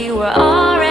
you were already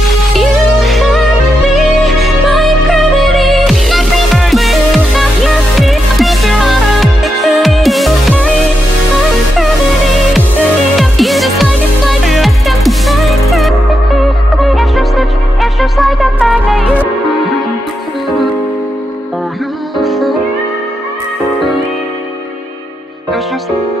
just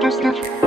just let you.